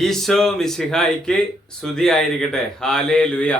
ഈശോ മിശിഹായിക്ക് സ്തുതിയായിരിക്കട്ടെ. ഹാലേ ലുയ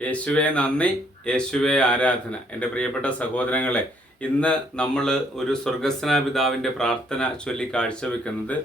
യേശുവെ നന്ദി. യേശുവെ ആരാധന. എന്റെ പ്രിയപ്പെട്ട സഹോദരങ്ങളെ ഇന്ന് നമ്മൾ ഒരു സ്വർഗസ്നാ പിതാവിന്റെ പ്രാർത്ഥന ചൊല്ലി കാഴ്ചവെക്കുന്നത്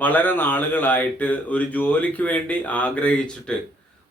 വളരെ നാളുകളായിട്ട് ഒരു ജോലിക്ക് വേണ്ടി ആഗ്രഹിച്ചിട്ട്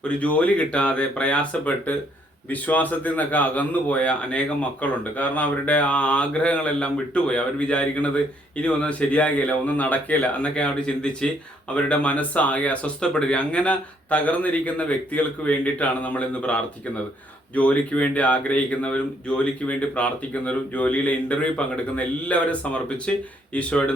ഒരു ജോലി കിട്ടാതെ പ്രയാസപ്പെട്ട് വിശ്വാസത്തിൽ നിന്നൊക്കെ അകന്നുപോയ അനേകം മക്കളുണ്ട്. കാരണം അവരുടെ ആ ആഗ്രഹങ്ങളെല്ലാം വിട്ടുപോയി. അവർ വിചാരിക്കുന്നത് ഇനി ഒന്നും ശരിയാകില്ല ഒന്നും നടക്കില്ല എന്നൊക്കെ അവർ ചിന്തിച്ച് അവരുടെ മനസ്സാകെ അസ്വസ്ഥപ്പെടുത്തി അങ്ങനെ തകർന്നിരിക്കുന്ന വ്യക്തികൾക്ക് വേണ്ടിയിട്ടാണ് നമ്മൾ ഇന്ന് പ്രാർത്ഥിക്കുന്നത്. ജോലിക്ക് വേണ്ടി ആഗ്രഹിക്കുന്നവരും ജോലിക്ക് വേണ്ടി പ്രാർത്ഥിക്കുന്നവരും ജോലിയിലെ ഇന്റർവ്യൂ പങ്കെടുക്കുന്ന എല്ലാവരും സമർപ്പിച്ച് ഈശോയുടെ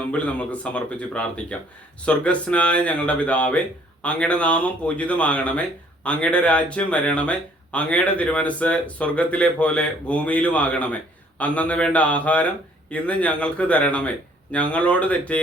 മുമ്പിൽ നമുക്ക് സമർപ്പിച്ച് പ്രാർത്ഥിക്കാം. സ്വർഗസ്നായ ഞങ്ങളുടെ പിതാവേ അങ്ങയുടെ നാമം പൂജിതമാകണമേ അങ്ങയുടെ രാജ്യം വരണമേ അങ്ങയുടെ തിരുമനസ് സ്വർഗത്തിലെ പോലെ ഭൂമിയിലുമാകണമേ. അന്നന്ന് വേണ്ട ആഹാരം ഇന്ന് ഞങ്ങൾക്ക് തരണമേ. ഞങ്ങളോട് തെറ്റ്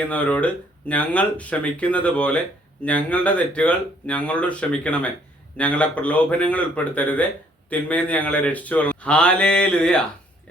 ഞങ്ങൾ ക്ഷമിക്കുന്നത് പോലെ ഞങ്ങളുടെ തെറ്റുകൾ ഞങ്ങളോട് ക്ഷമിക്കണമേ. ഞങ്ങളെ പ്രലോഭനങ്ങൾ ഉൾപ്പെടുത്തരുതേ. തിന്മയിൽ ഞങ്ങളെ രക്ഷിച്ചു ഹാലേ ലുയ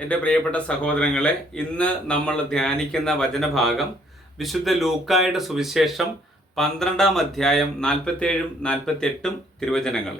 എന്റെ പ്രിയപ്പെട്ട സഹോദരങ്ങളെ ഇന്ന് നമ്മൾ ധ്യാനിക്കുന്ന വചനഭാഗം വിശുദ്ധ ലൂക്കായുടെ സുവിശേഷം പന്ത്രണ്ടാം അധ്യായം നാൽപ്പത്തേഴും നാൽപ്പത്തെട്ടും തിരുവചനങ്ങൾ.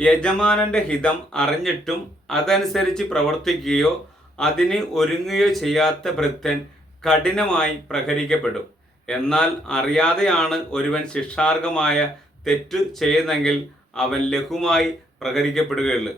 യജമാനന്റെ ഹിതം അറിഞ്ഞിട്ടും അതനുസരിച്ച് പ്രവർത്തിക്കുകയോ അതിന് ഒരുങ്ങുകയോ ചെയ്യാത്ത ഭൃത്യൻ കഠിനമായി പ്രഹരിക്കപ്പെടും. എന്നാൽ അറിയാതെയാണ് ഒരുവൻ ശിക്ഷാർഹമായ തെറ്റു ചെയ്യുന്നെങ്കിൽ അവൻ ലഘുമായി പ്രഹരിക്കപ്പെടുകയുള്ളു.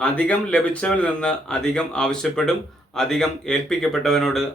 അധികം ലഭിച്ചവനിൽ നിന്ന് അധികം ആവശ്യപ്പെടും അധികം ഏൽപ്പിക്കപ്പെട്ടവനോട്.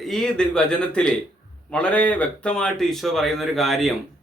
ഈ വചനത്തിലെ വളരെ വ്യക്തമായിട്ട് ഈശോ പറയുന്ന ഒരു കാര്യം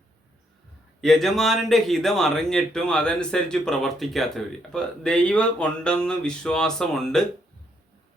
യജമാനന്റെ ഹിതം അറിഞ്ഞിട്ടും അതനുസരിച്ച് പ്രവർത്തിക്കാത്തവർ അപ്പൊ ദൈവം ഉണ്ടെന്ന് വിശ്വാസമുണ്ട്.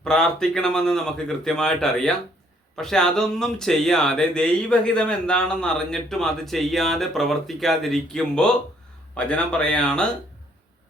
പ്രാർത്ഥിക്കണമെന്ന് നമുക്ക് കൃത്യമായിട്ട് അറിയാം. പക്ഷെ അതൊന്നും ചെയ്യാതെ ദൈവഹിതം എന്താണെന്ന് അറിഞ്ഞിട്ടും അത് ചെയ്യാതെ പ്രവർത്തിക്കാതിരിക്കുമ്പോൾ വചനം പറയാണ്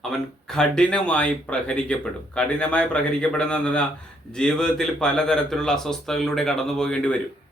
അവൻ കഠിനമായി പ്രഹരിക്കപ്പെടും. കഠിനമായി പ്രഹരിക്കപ്പെടുന്ന ജീവിതത്തിൽ പലതരത്തിലുള്ള അസ്വസ്ഥതകളിലൂടെ കടന്നു പോകേണ്ടി വരും.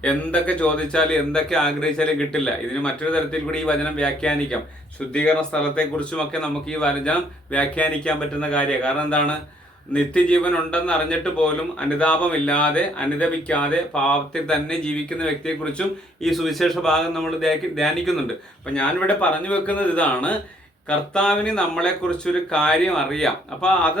എന്തൊക്കെ ചോദിച്ചാലും എന്തൊക്കെ ആഗ്രഹിച്ചാലും കിട്ടില്ല. ഇതിന് മറ്റൊരു തരത്തിൽ കൂടി ഈ വചനം വ്യാഖ്യാനിക്കാം. ശുദ്ധീകരണ സ്ഥലത്തെക്കുറിച്ചുമൊക്കെ നമുക്ക് ഈ വചനം വ്യാഖ്യാനിക്കാൻ പറ്റുന്ന കാര്യമാണ്. കാരണം എന്താണ്? നിത്യജീവൻ ഉണ്ടെന്ന് അറിഞ്ഞിട്ട് പോലും അനുതാപമില്ലാതെ അനുദപിക്കാതെ പാപത്തിൽ തന്നെ ജീവിക്കുന്ന വ്യക്തിയെക്കുറിച്ചും ഈ സുവിശേഷ ഭാഗം നമ്മൾ ധ്യാനിക്കുന്നുണ്ട്. അപ്പം ഞാനിവിടെ പറഞ്ഞു വെക്കുന്നത് ഇതാണ്. കർത്താവിന് നമ്മളെക്കുറിച്ചൊരു കാര്യം അറിയാം. അപ്പോൾ അത്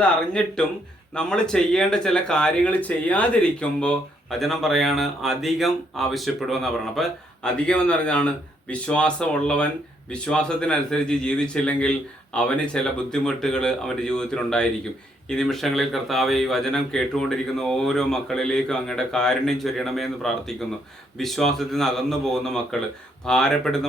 അറിഞ്ഞിട്ടും നമ്മൾ ചെയ്യേണ്ട ചില കാര്യങ്ങൾ ചെയ്യാതിരിക്കുമ്പോൾ വചനം പറയാണ് അധികം ആവശ്യപ്പെടുമെന്നാണ് പറയുന്നത് അപ്പൊ അധികം എന്ന് പറഞ്ഞാണ് വിശ്വാസമുള്ളവൻ വിശ്വാസത്തിനനുസരിച്ച് ജീവിച്ചില്ലെങ്കിൽ അവന് ചില ബുദ്ധിമുട്ടുകൾ അവന്റെ ജീവിതത്തിൽ ഉണ്ടായിരിക്കും ഈ നിമിഷങ്ങളിൽ കർത്താവ് ഈ വചനം കേട്ടുകൊണ്ടിരിക്കുന്ന ഓരോ മക്കളിലേക്കും അങ്ങയുടെ കാരുണ്യം ചൊരിയണമേ എന്ന് പ്രാർത്ഥിക്കുന്നു. വിശ്വാസത്തിൽ നിന്ന് അകന്നു പോകുന്ന മക്കൾ ഭാരപ്പെടുന്ന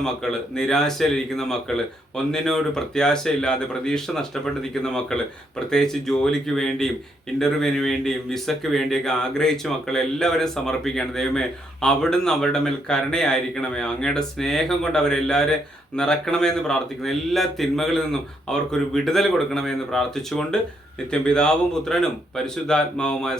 മക്കൾ നിരാശയിലിരിക്കുന്ന മക്കൾ ഒന്നിനോട് പ്രത്യാശയില്ലാതെ പ്രതീക്ഷ നഷ്ടപ്പെട്ട് നിൽക്കുന്ന മക്കൾ പ്രത്യേകിച്ച് ജോലിക്ക് വേണ്ടിയും ഇന്റർവ്യൂവിന് വേണ്ടിയും വിസയ്ക്ക് വേണ്ടിയൊക്കെ ആഗ്രഹിച്ച മക്കളെ എല്ലാവരും സമർപ്പിക്കുകയാണ്. ദൈവമേ അവിടുന്ന് അവരുടെ മേൽ കരുണയായിരിക്കണമേ. അങ്ങയുടെ സ്നേഹം കൊണ്ട് അവരെല്ലാവരെ നിറക്കണമേ എന്ന് പ്രാർത്ഥിക്കുന്നു. എല്ലാ തിന്മകളിൽ നിന്നും അവർക്കൊരു വിടുതൽ കൊടുക്കണമേ എന്ന് പ്രാർത്ഥിച്ചുകൊണ്ട് നിത്യം പിതാവും പുത്രനും പരിശുദ്ധാത്മാവുമായ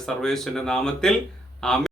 സർവേശ്വരന്റെ നാമത്തിൽ ആമി